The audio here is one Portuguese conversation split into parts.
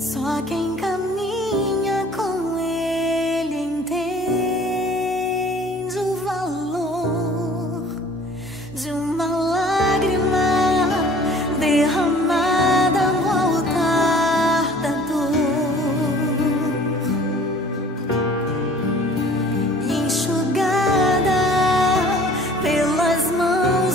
Xóa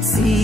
See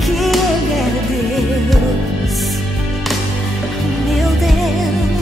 que Ele é Deus, meu Deus.